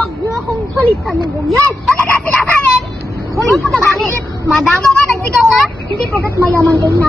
huwag niyo akong palitan ng ganyan. Talaga sila sa akin! Hoy, bakit? Madami. Ikaw nga nagsigaw ka? Hindi pagkat mayaman kayo.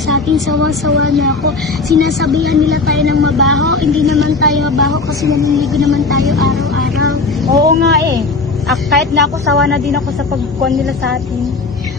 Sa atin, sawa-sawa na ako. Sinasabihan nila tayo ng mabaho, hindi naman tayo mabaho kasi naliligo naman tayo araw-araw. Oo nga eh. Ah, kahit na ako, sawa na din ako sa pagkuhan nila sa atin.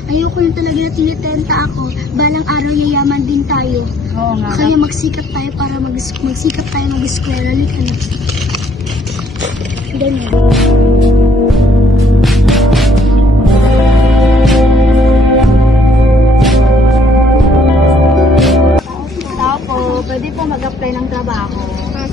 Ayoko na talaga na tinitenta ako. Balang araw yayaman din tayo. Oo nga. Kaya magsikap tayo para mag magsikap tayo mag-eskwela. Halika na. Ganyan. Po, pwede po mag-apply ng trabaho.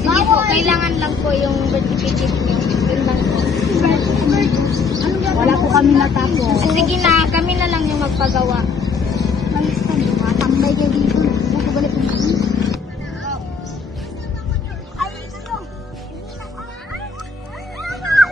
Sige po, kailangan lang po yung certificate niyo. Yun lang po. Wala po kami natapos. Sige na, kami na lang yung magpagawa. Tambay kayo dito. Bubalik na kami.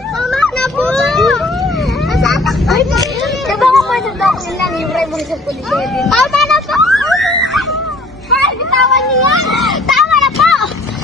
Tama na po! Nasasaktan na! Diba ko pa sa doktor lang, libre mo sa pulis. Tama na po! Bitawan niyo yan! Tama na po!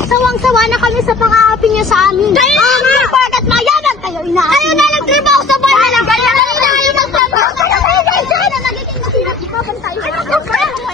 Sawang-sawa na kami sa pang-aapin niya sa amin. Kayo na nga! Bakit mayaman kayo inaapin? Kayo na nagtrabaho sa bahay lang! Kayo na kayo magtrabaho! Kayo na masinagipapan tayo!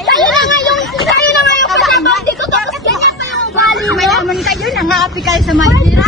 Kayo na nga yung kayo na nga yung kasama! Hindi ko tapos ganyan pa yung ugali mo! Mayaman kayo, nang-aapi kayo sa Manila.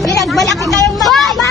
Pinagbalaki kayong! Kaya,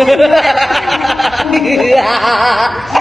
Nagtrabaho!